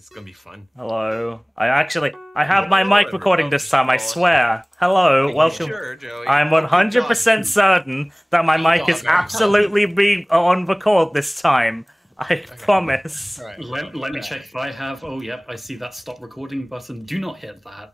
This is gonna be fun. Hello. I actually, I have my mic recording this time. I swear. Hello. Welcome. Sure, Joey. I'm Oh, 100% certain that my mic is absolutely be on record this time. I promise. Right. Let, let me check if I have. Oh, yep, I see that stop recording button. Do not hit that.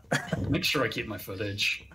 Make sure I keep my footage.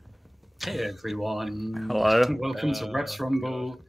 Hey, everyone. Hello. Welcome to Uh, Reps Rumble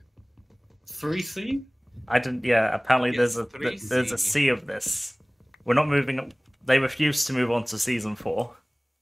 3C. I didn't. Yeah. Apparently, Yes, there's a 3C. there's a C of this. We're not moving. They refuse to move on to season four.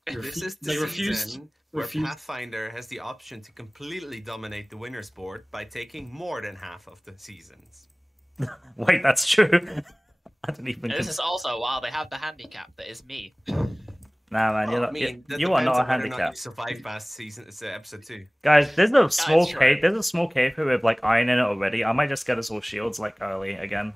This is the they refused- season where refused- Pathfinder has the option to completely dominate the winner's board by taking more than half of the seasons. Wait, that's true. I didn't even. This Con- is also while they have the handicap that is me. nah, man, you're Well, not. I mean, you- you are not a on whether or handicap. you survive past season uh, episode two. Guys, there's a small true. cave. There's a small cave here with like iron in it already. I might just get us all shields like early again.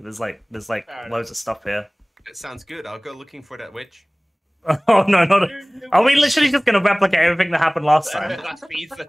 There's like there's like Fair enough. loads of stuff here. It sounds good. I'll go looking for that witch. Oh no, not. A... Are we literally just gonna replicate everything that happened last time? Last season.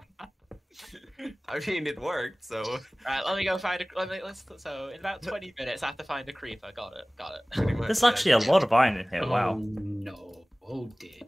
I mean, it worked. So Right, let me go find a. Let me, let's, so in about 20 minutes, I have to find a creeper. Got it. Got it. There's actually a lot of iron in here. Oh, Wow. no. Oh, dear.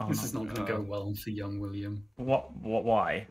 Oh, this is not going to go well for young William. What? What? Why?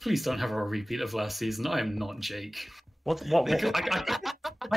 Please don't have a repeat of last season. I am not Jake. What? What? What? I- I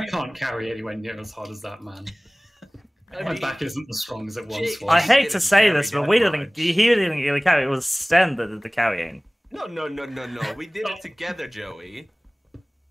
can't carry anywhere near as hard as that man. My mean, back isn't as strong as it once was. I hate to say this, but we didn't. He didn't really carry. It was Sten that did the carrying. No, no, no, no, no. We did it together, Joey.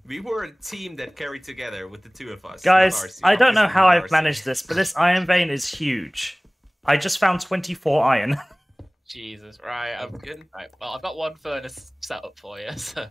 We were a team that carried together with the two of us. Guys, I don't know how I've managed this, but this iron vein is huge. I just found 24 iron. Jesus. Right. I'm good. Right. Well, I've got one furnace set up for you. So.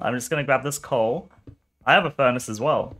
I'm just gonna grab this coal. I have a furnace as well.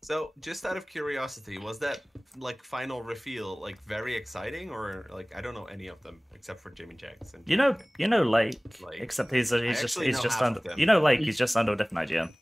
So, just out of curiosity, was that like final reveal like very exciting, or like I don't know any of them except for Jimmy Jackson? You know, you know Lake, Lake. except he's he's just he's just under. You know Lake, he's just under a different IGN.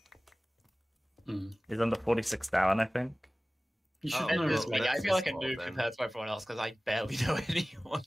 Hmm. He's under 46 down, I think. You should Oh, know And well, this as week, I feel like a small noob then. compared to everyone else because I barely know anyone.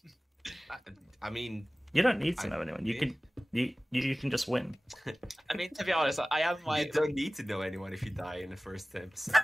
I, I mean, You don't need to I- know anyone. You me? Can you, you you can just win. I mean, to be honest, I am you don't need to know anyone if you die in the first episode.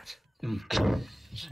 You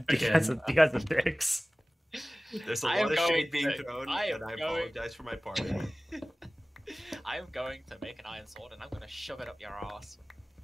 Again, guys are, you guys are dicks. There's a I lot of going shade being to- thrown, I and I going- apologize for my part. I am going to make an iron sword and I'm going to shove it up your ass.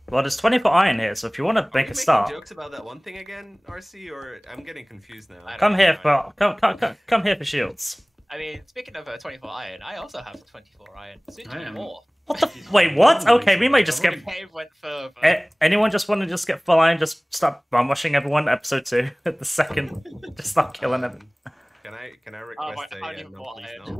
Well, there's 24 iron here, so if you want to make a making start, jokes about that one thing again, RC, or I'm getting confused now. Come know, here right? for come come come, come here for shields. I mean, speaking of uh, 24 iron, I also have 24 iron. Soon to I be am- more. What the? f- Wait, what? Okay, we may just get. cave went further. A- anyone just want to just get full iron? Just start bum rushing everyone. Episode two at the second. Just start killing them. Um, Can I can I Oh, request I a can't uh, no, please iron.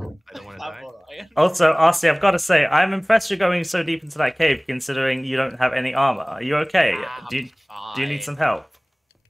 no? I don't want to I'm die. Also, RC, I've got to say, I'm impressed you're going so deep into that cave, considering you don't have any armor. Are you okay? I'll Do you be do you need some help?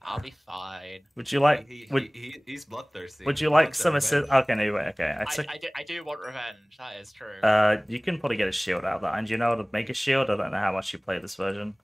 I'll be fine. Would you like he, he, would he, he's bloodthirsty. would you like some that assist? Okay, no, wait, okay. I I, took. I, do, I do want revenge. That is true. Uh, you can probably get a shield out of that. And you know how to make a shield? I don't know how much you play this version.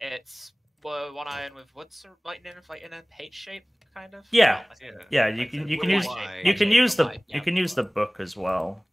it's well, one iron with what's the lightning like in a H shape kind of. Yeah. Yeah. Yeah, you can you can use shape, you you can use the white, you can use the book as well.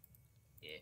Yeah.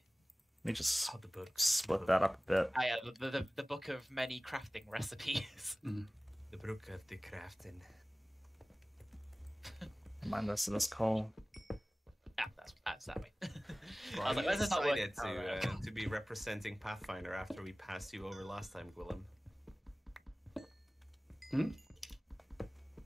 Let me just Oh, the book. split that up a bit. Ah, yeah, the, the the book of many crafting recipes. The book of the crafting. Mind this in this coal. yeah, that's that's that way. Well, I was like, I'm where's this not working? excited to Oh, right. uh, to be representing Pathfinder after we passed you over last time, Gwillem. Hmm?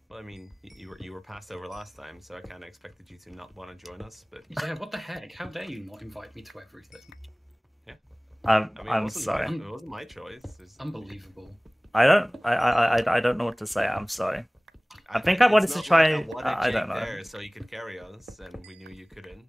Well, I mean, y- you were you were passed over last time, so I kind of expected you to not want to join us. But Yeah, what the heck? How dare you not invite me to everything? Yeah, I'm I mean, I'm wasn't sorry. My, it wasn't my choice. It's- Unbelievable. I don't I, I I I don't know what to say. I'm sorry. I think I wanted to try- Like I, wanted I- I don't know. There, so you could carry us, and we knew you couldn't.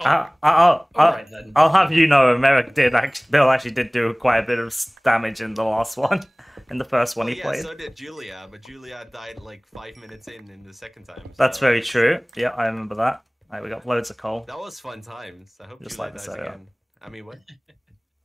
Oh, I, I, I'll I'll, Alright then. I'll have you know, Merrick did actually Bill actually did do quite a bit of damage in the last one, in the first one Oh, he yeah, played. so did Julia, but Julia died like five minutes in in the second time. That's very true. Yeah, I remember that. Right, we got loads of coal. That was fun times. I hope Just Julia like the dies setup. again. I mean, what?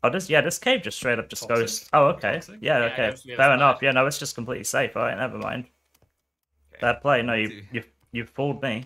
Oh, this yeah, this cave just straight up just Toxic? goes. Oh, okay. Toxic? Yeah, Yeah, okay. it goes the other Fair side. enough. Yeah, no, it's just completely safe. All right, never mind. Okay. Bad play. No, you you you fooled me.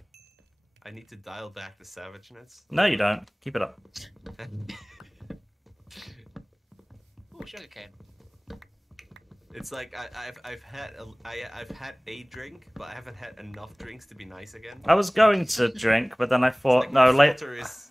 I need to dial back the savageness. No, you don't. Keep it up. Oh, sugarcane. It's like I, I've I've had a, I, I've had a drink, but I haven't had enough drinks to be nice again. I was going to drink, but then I thought, like no, later late. is-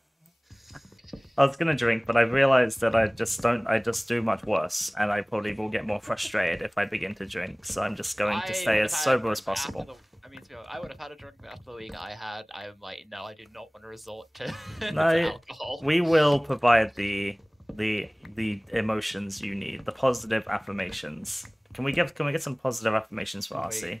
I was gonna drink, but I realized that I just don't. I just do much worse, and I probably will get more frustrated if I begin to drink. So I'm just going to stay would've as sober as possible. the- I mean, to I would have had a drink after the week I had. I am like, no, I do not want to resort to, to No, alcohol. We will provide the the the emotions you need, the positive affirmations. Can we get can we get some positive affirmations for Wait. RC?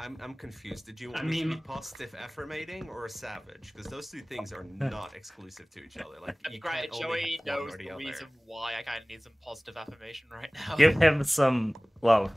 I'm I'm confused. Did you I want me to be positive affirmating or savage? Because those two things are not exclusive to each other. Like you Right, can't only Joey have one knows or the the other. reason why I kind of need some positive affirmation right now. Give him some love.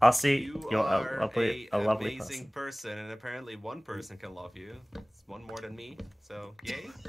RC, You you're are a lovely, a a lovely amazing person. person. and apparently one person can love you. It's one more than me. So yay.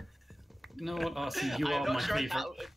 You know what, RC? You I'm are my sure favorite. that was-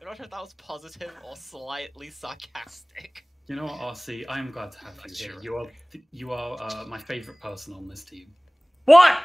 I'm not sure if that was positive or slightly sarcastic. You know what, RC? I am glad to have you here. You are you are uh, my favorite person on this team. What?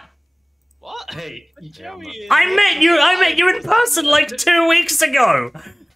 What? Hey, Joey is- I met you. I met you in person like two weeks ago.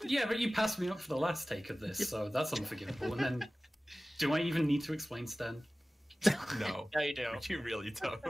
yeah, but you passed me up for the last take of this, so that's unforgivable. And then, do I even need to explain Stan? No. No, you do. You really don't.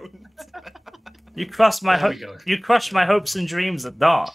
You crushed my There we ho- go. you crushed my hopes and dreams at dawn.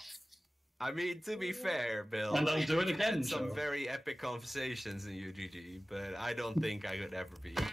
I mean, to be fair, Bill, And I'll do it again, some Joe. very epic conversations in UGG, but I don't think I could ever be like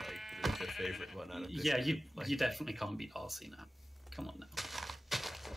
the, the favorite one out of this. Yeah, group. you like, you definitely can't beat RC now. Come on now.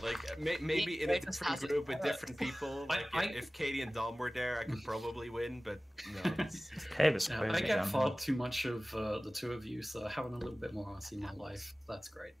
like may, maybe in a different group with different people. Like I- if, if Katie and Dom were there, I could probably win, but no. It's, Cave is Yeah. I get man. far too much of uh, the two of you, so having a little bit more RC in my life, that's great.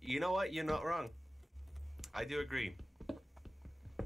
you know what? You're not wrong. I do agree.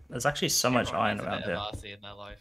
There's actually so much iron needs a around here. RC in their life.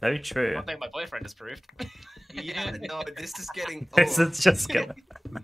Very true. One thing my boyfriend has proved. Yeah, no, this is getting. This is just gonna.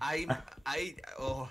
I, I, oh,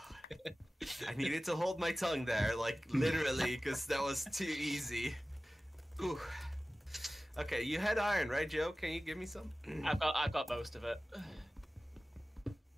I needed to hold my tongue there, like literally, because that was too easy. Ooh. Okay, you had iron, right, Joe? Can you give me some? I've got I've got most of it.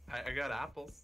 I, I got apples.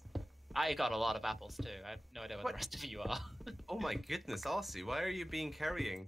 I got a lot of apples too. I have no idea where What? the rest of you are. Oh my goodness, RC, why are you being carrying?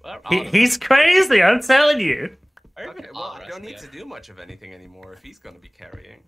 Where He, he's crazy. I'm telling you. Okay, well, I don't need to do much of anything anymore if he's gonna be carrying.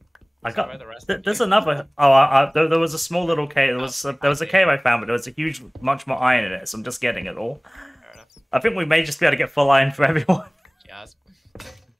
I got. where the rest Th- There's you? another. Oh, I, I, there, there was a small little cave. There oh, was Oh, a, there was a cave I found, but there was a huge, much more iron in it. So I'm just getting it all. Fair enough. I think we may just be able to get full iron for everyone. Yes.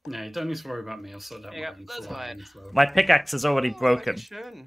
No, you don't need to worry about me. I'll sort that Yeah, one. that's fine. My pickaxe is already Oh, broken.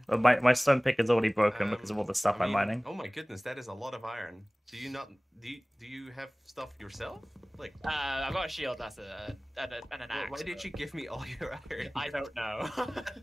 My my stone pick is already broken because of all the stuff I I'm mean, mining. Oh my goodness, that is a lot of iron. Do you not? Do you, do you have stuff yourself? Like, Uh, I've got a shield. That's a and, a, and an wh- axe. why did but you give me all your iron? I don't know.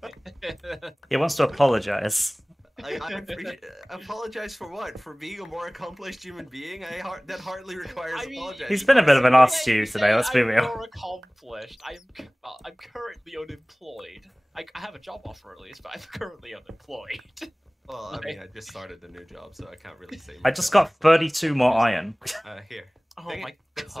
He wants to apologize. I, I appreciate, apologize for what? For being a more accomplished human being? I har- that hardly requires I mean- apologizing. He's been a bit of an ass to you you today. Let's be I'm real. More accomplished. I'm well, I'm currently unemployed. I, I have a job offer at least, but I'm currently unemployed. Well, I mean, I just started a new job, so I can't really say. I just got 32 more iron. Uh, here. Oh Dang my that's the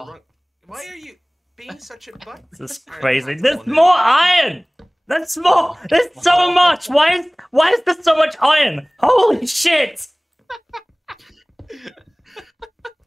god. wrong- Why are you being such a butt? This is crazy. There's on it. more iron. There's more. There's so much. Why is why is there so much iron? Holy shit!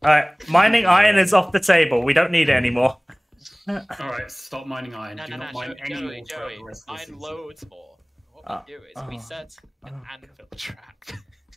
All right, mining iron is off the table. We don't need it anymore. All right, stop mining iron. No, Do no, not no, mine Joey, any more throughout Joey, the rest of the mine season. loads more. What Uh, we do is we uh, set an uh. anvil trap.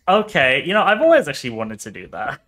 Okay, you know I've always actually wanted to do that.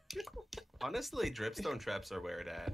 Honestly, dripstone traps are where it at.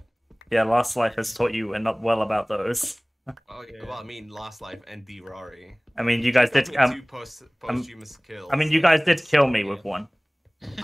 Yeah, Last Life has taught you not well about those. Oh, Yeah. well, I mean, Last Life and D Rari. I mean, you guys did. Two Um, post posthumous kills. I mean, you guys did kill me with one.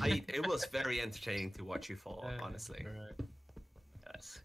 I, it was very entertaining to watch you fall, honestly. Yes.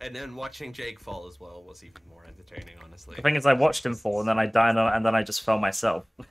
And then watching Jake fall as well was even more entertaining, honestly. The thing is, I watched him fall, and then I died, and then I just fell myself.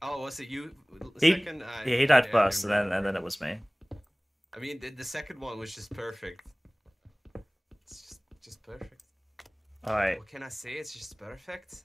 Oh, was it you? He- Second? I- Yeah, he died I first, and then and then it was me. I mean, the, the second one was just perfect. It's just, just perfect. All right. What can I say? It's just perfect.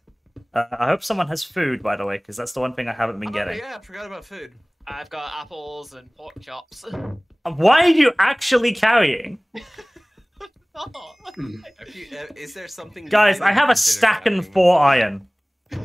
Uh, I hope someone has food, by the way, because that's the one thing I haven't been Oh, getting. yeah, I forgot about food. I've got apples and pork chops. Why are you actually carrying? oh. You, uh, is there something? Guys, I have a consider stack and four iron.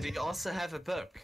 Do you also have a book?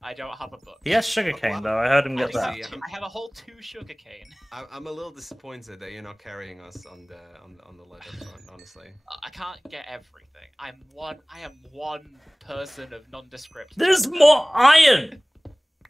I don't have a book. He has sugarcane though. I heard him get have that. See, I'm- have a whole two sugarcane. I, I'm a little disappointed that you're not carrying us on the on, the, on the ladder front. Honestly, I can't get everything. I'm one. I am one person of nondescript. There's gender. more iron.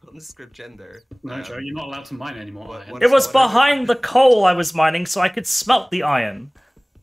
nondescript gender. No, Um, Joe, you're not allowed to mine anymore. what- iron. what- It was behind the coal I was mining, so I could smelt the iron.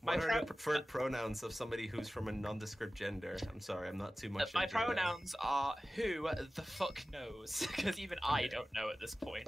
My What are pro- the preferred pronouns of somebody who's from a nondescript gender? I'm sorry, I'm not too Uh, much. My into that. pronouns are who the fuck knows, because even I don't know at this point.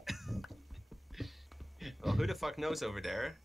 Well, who the fuck knows over there?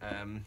Um,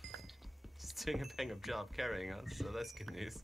he's doing a bang up job carrying us, so that's good news.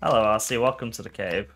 Hello, RC. Welcome to the cave.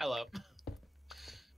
Hello.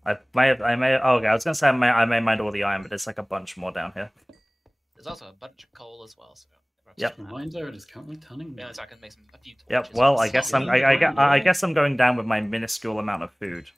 I may have, I may. Oh, okay. I was gonna say I may, I may mind all the iron, but there's like a bunch more down here. There's also a bunch of coal as well. So Yep. Reminder, it is currently turning. Yeah, so I can make some a few. Yep. Well, I guess. I'm. I, I, gue- I guess I'm going down with my minuscule amount of food.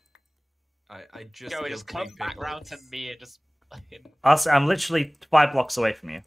I, I just Joey, killed just come back round to me and just. fucking- RC, I'm literally five blocks away from you.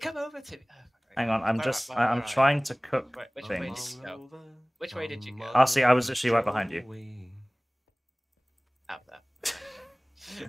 Come over to me. Oh, Hang on. I'm Where- just. where- I, where I'm are trying to cook Wait, which way did things. you go? Which way did you go? Ah, see, I was literally right behind you. Out there.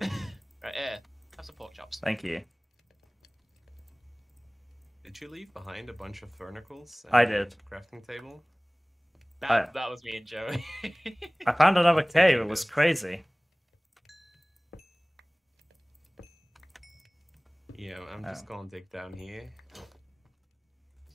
right here. Have some pork chops. Thank you. Did you leave behind a bunch of furnicles? I did. Crafting table. That, I- that was me and Joey. I found another cave. It was crazy. Yeah, I'm just gonna dig down here.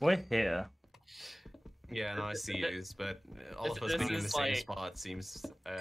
We're here. Yeah, no, I see Th- you, but all of us being in the is same like- spot seems uh,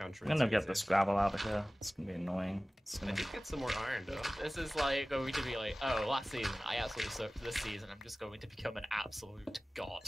I'm counterintuitive. gonna get this gravel out of here. It's gonna be annoying. It's I gonna... did get some more iron though. this is like going to be like, oh, last season I absolutely sucked. This season I'm just going to become an absolute god.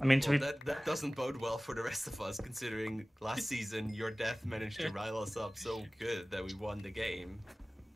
I mean, to Well, be that, that doesn't bode well for the rest of us, considering last season your death managed to rile us up so good that we won the game.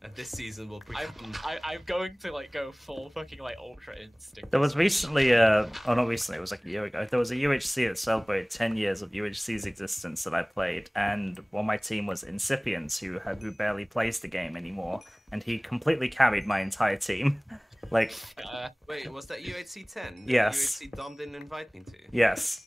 And this season will I'm. I, I'm going to like go full fucking like ultra instinct. There was recently, uh, oh not recently, it was like a year ago. There was a UHC that celebrated 10 years of UHC's existence that I played, and on my team was Incipients, who had who barely plays the game anymore, and he completely carried my entire team. like, Uh, Wait, was that UHC 10? Yes. UHC Dom didn't invite me to. yes,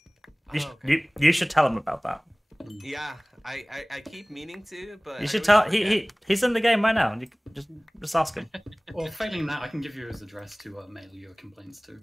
you, Oh, okay. you you should tell him about that. Yeah, I, I, I keep meaning to, but. You should always tell he, forget. he he's in the game right now. You just just ask him. Or failing that, I can give you his address to uh, mail your complaints to.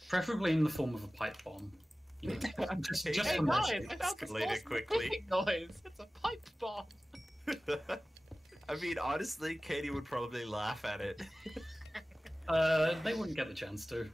Preferably in the form of a pipe bomb. You know, just, Hey, just hey for guys, magic. I found this quickly. noise. It's a pipe bomb. I mean, honestly, Katie would probably laugh at it. Uh, they wouldn't get the chance to.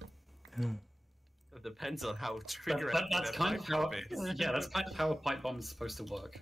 It depends on how That, trigger that- that's kind of how. pipe. Yeah, that's kind of how a pipe bomb is supposed to work.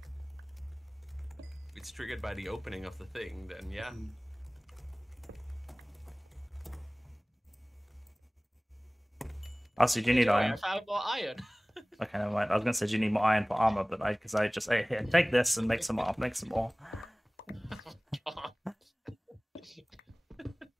If it's triggered by the opening of the thing, then yeah. Also, do you need Joey, iron? I found more iron. Okay, never mind. I was gonna say, do you need more iron for armor? But I, because I just, hey, here, take this and make some more. Make some more.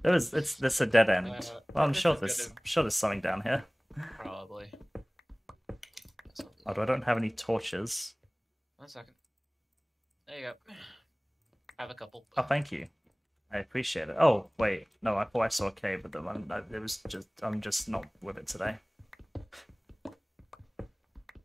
There was, it's, this a dead end. Uh, well, I'm this sure is there's, gonna- sure there's something down here. Although I don't have any torches. One second. There you go. I have a couple. Oh, thank you. I appreciate it. Oh, wait, no, I thought I saw a cave, but the one, it was just, I'm just not with it today.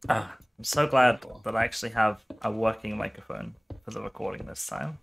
Ah, I'm so glad that I actually have a working microphone for the recording this time.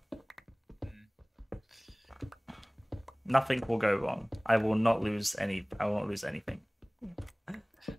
Nothing will go wrong. I will not lose any. I won't lose anything.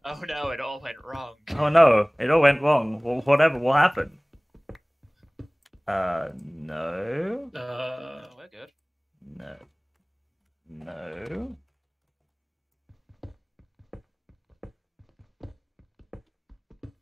Oh no, it all went wrong. Oh no, it all went wrong. Well, whatever will happen. Uh, no, Uh, we're good. no, no.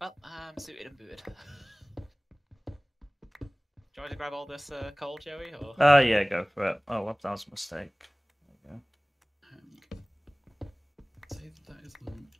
Well, I'm suited and booted. Do you want to grab all this uh, coal, Joey? Or Uh, yeah, go for it. Oh, whoops, that was a mistake. There you um, say that that isn't.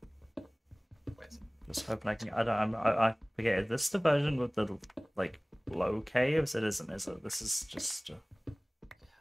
Wait, go. Just hoping I can. I don't. I'm, I, I forget. Is this the version with the like low caves? It isn't, is it? This is just. Uh...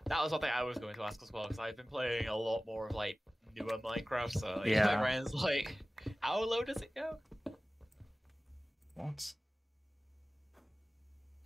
that was one thing I was going to ask as well because I've been playing a lot more of like newer Minecraft. So like, Yeah. my brain's like, how low does it go? What?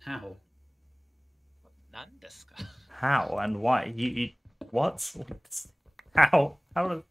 How? Nandeska. How and why? You, you what? How? How?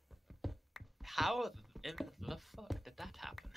How in the fuck did that happen?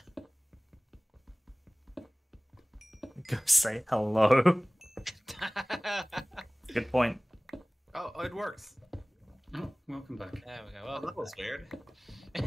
Go say hello. Good point. Oh, oh, it works. Oh, welcome back. There we go. Oh, Well, that was weird.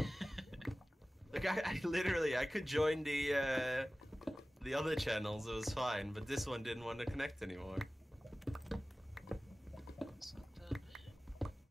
Like I, I literally, I could join the uh, the other channels. It was fine, but this one didn't want to connect anymore.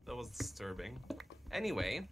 That was disturbing. Anyway,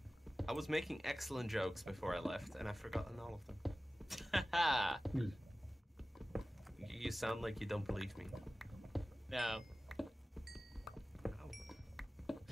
I was making excellent jokes before I left, and I've forgotten all of them. You- You sound like you don't believe me. no.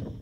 Oh.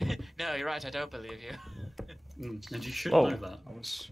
no, you're right. I don't believe you. Mm, and you should Whoa. know that. I was...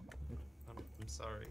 I'm, I'm sorry.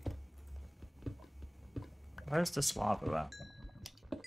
Where's the lava at?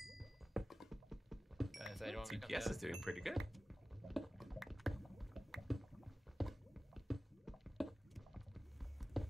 So you want me to come TPS is doing pretty good.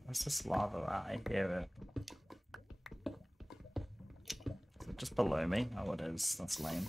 Where's this lava at? I hear it. Is it just below me? Oh, it is. That's lame.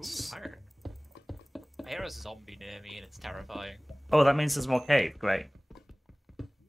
Ooh. I hear a zombie near me, and it's terrifying. Oh, that means there's more cave. Great.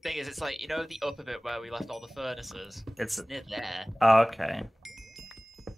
Thing is, it's like you know the upper bit where we left all the furnaces. It's Near there. oh, okay.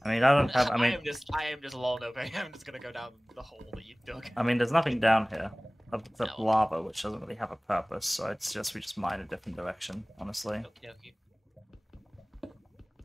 I mean, I don't have. I mean, I am just, I am just lolling over. here. I'm just gonna go down the hole that you dug. I mean, there's nothing down here except No. lava, which doesn't really have a purpose. So it's just we just mine a different direction. Honestly. Okie dokie.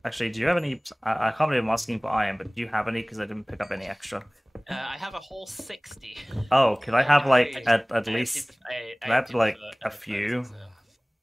Actually, do you have any? I, I can't believe I'm asking for iron, but do you have any? Because I didn't pick up any extra. Uh, I have a whole sixty. Oh, could I have like Nice. at, at I least? emptied- I, Can I have like the- a few? furnaces. Ugh,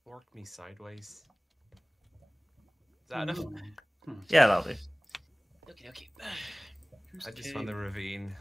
Fork me sideways. Is that enough? Hmm. Yeah, that'll do. Okay, okay. I just found the ravine.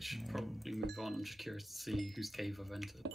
I should probably move on. I'm just curious to see whose cave I've entered.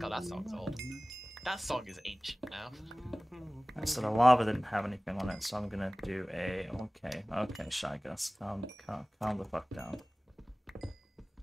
God, that song's old. That song is ancient now. So the lava didn't have anything on it, so I'm gonna do a. Okay, okay, ShyGus, calm, calm, calm the fuck down.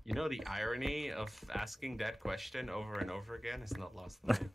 You know the irony of asking that question over and over again is not lost on me.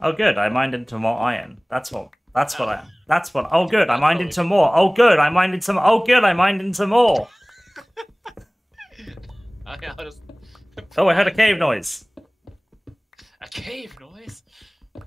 Oh, good. I mined into more iron. That's what. That's what I. That's what. Oh, good. I mined into more. Oh, good. I mined into. Oh, good. I mined into more. Okay, I'll just... Oh, I heard a cave noise. A cave noise?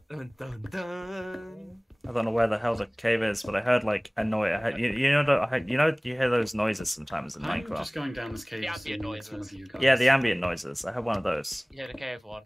dun dun dun. I don't know where the hell the cave is, but I heard like a noise. I heard, you, you know, the, I heard- you know, you hear those noises sometimes in I'm Minecraft. just going down this cave. The ambient noises. of you guys. Yeah, the ambient noises. I heard one of those. You heard a cave one.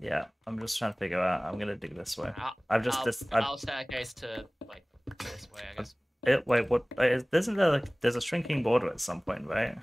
Yeah, I'm just trying to figure out. I'm gonna dig this way. I'll, I've just I'll, this. I've, I'll staircase to, like, this way, I guess. it, wait, what? uh, is- Isn't there like there's a shrinking border at some point, right?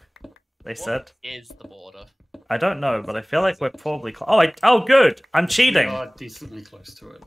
They said. What is the border? I don't know, but I feel like we're probably. Cl- oh, I. Oh, good. I'm We cheating. are decently close to it.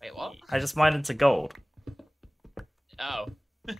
Wait, what? I just mined into gold. Oh. I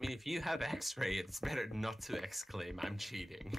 mean, if you have X-ray, it's better not to exclaim, "I'm cheating."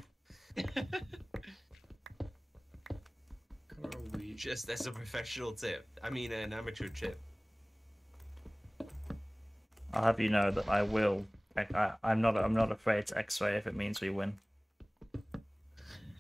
Where are we? Just as a professional tip. I mean, an amateur tip. I'll have you know that I will. I, I, I'm not. I'm not afraid to X-ray if it means we win.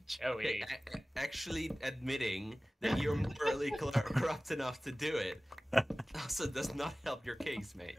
Joey. A- a- actually admitting that you're morally corrupt enough to do it also does not help your case, mate.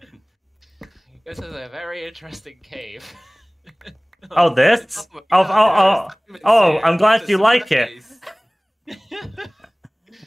This is a very interesting cave. Oh, this? Oh, oh, oh, oh, I'm glad you like it.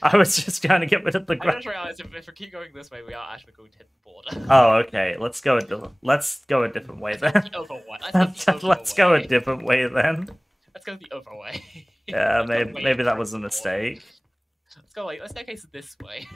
I was just trying to get rid of the I ground. just realized if, if we keep going this way, we are actually going to hit the border. Oh, okay. Let's go. A, let's go a different way then. the other way. Let's, the let's go a different way then. Let's go the other way. Yeah, maybe maybe that was a mistake. Let's go like let's staircase this way.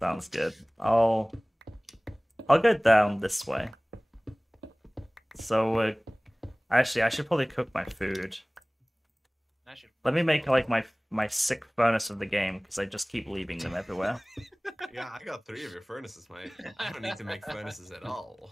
Sounds good. I'll I'll go down this way. So uh, actually, I should probably cook my food. I should Let me make like my my sick furnace of the game because I just keep leaving them everywhere. Yeah, I got three of your furnaces, mate. I don't need to make furnaces at all.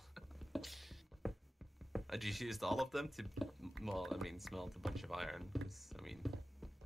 I just used all of them to, well, I mean, smelt a bunch of iron. Because I mean,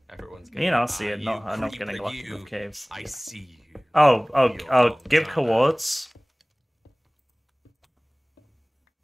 everyone's getting. You know, ah, see it. you Not I'm not getting lots you. of caves. I see you. Oh oh You're oh! Give done. cowards.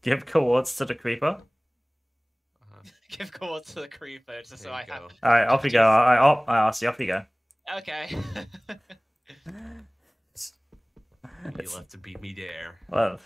Give cowards to the creeper. Give coordinates to the creeper just so I you have. All right, off you go. I I, I ask you. Off you go. Okay. You'll have to beat me there. Well,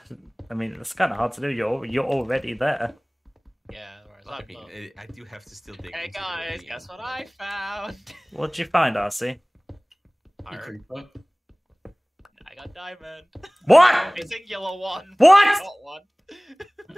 I mean, it's kind of hard to do. You're you're already there. Yeah, I mean. I, eh, I do have to still dig. Hey into guys, ravine. guess what I found? What'd you find, RC? Iron. I got diamond. What? A singular one. What? I got one.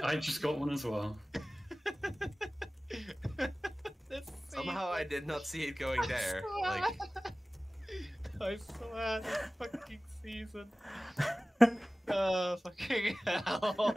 I just got one as well. This Somehow I did not see it going there. I Like, swear. I swear, this fucking season. Oh, fucking hell.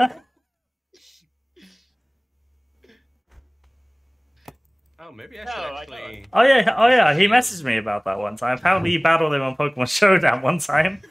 oh, maybe I No, should I actually. Oh yeah, oh yeah. He messaged me about that one time. Apparently, he battled him on Pokemon Showdown one time.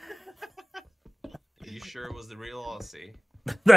Are you sure it was the real RC?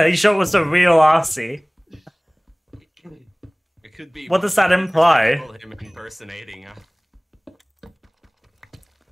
he sure it was the real RC. It could be. What does that imply? Him impersonating. Uh,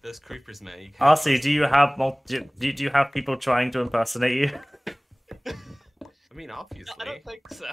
those creepers, man. You RC, do you have do, do do you have people trying to impersonate you? I mean, obviously. I don't think so,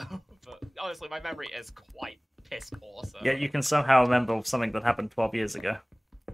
but honestly, my memory is quite piss poor. So. Yet you can somehow remember something that happened 12 years ago.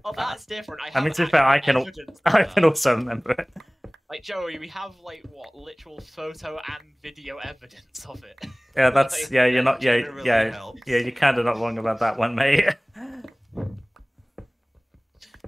Oh, that's different. I, I mean, have to be fair, I can- I can also remember it. Like Joey, we have like what literal photo and video evidence of it. Yeah, that's yeah. You're not yeah Generally yeah helps. yeah. You're kind of not wrong about that one, mate.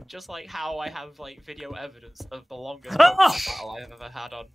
Just like how I have like video evidence of the longest! Battle I've ever had on.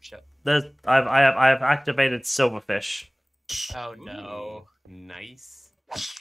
Shit. There's I've I have I have activated Silverfish. Oh no. Ooh, nice.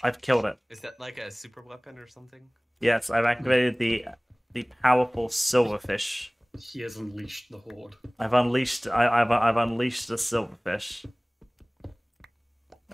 I've killed it. Is that like a super weapon or something? Yes, I've activated the the powerful Silverfish. He has unleashed the horde. I've unleashed. I, I've I've unleashed the silverfish.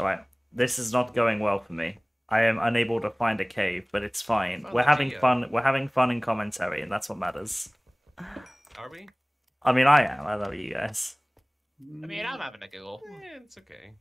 All right, this is not going well for me. I am unable to find a cave, but it's fine. Well, We're having Geo. fun. We're having fun in commentary, and that's what matters. Are we? I mean, I am. I love you guys. I mean, I'm having a Google. Eh, it's okay.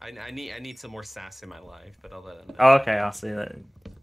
I, I need I need some more sass in my life, but other than that, Oh, okay, I'll see that.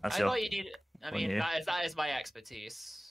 That's I your. thought you need. I mean, that is that is my expertise.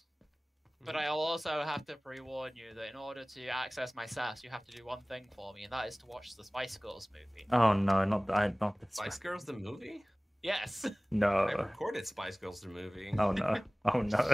But Mhm. I'll also have to pre-warn you that in order to access my SAS, you have to do one thing for me, and that is to watch the Spice Girls movie. Oh no, not I. Not this. Spice Girls the movie? Yes. No. I No. recorded Spice Girls the movie. Oh no. Oh no.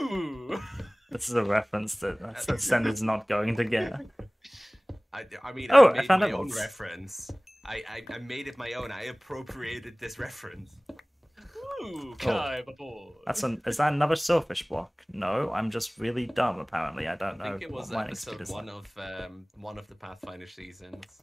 Woo! This is a reference that that Sender's not going to get. I, I mean, Oh, I I found my emeralds. own reference. I, I, I made it my own. I appropriated this reference. Woo! Kai, my boy. That's an. Is that another silverfish block? No, I'm just really dumb. Apparently, I don't I know. think it was what episode is like. one of um, one of the Pathfinder seasons.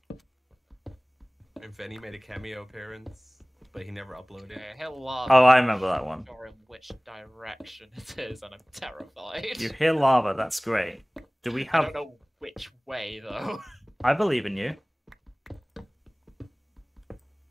And Venny made a cameo appearance, but he never uploaded. Okay, he'll love. Oh, I remember that one. Or in which direction it is, and I'm terrified. You hear lava, that's great. Do we I have. don't know which way though. I believe in you.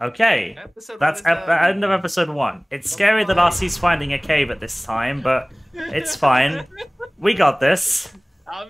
Okay, Episode that's ep- the um, end of episode one. It's scary that RC's finding a cave at this time, but it's fine. We got this. um,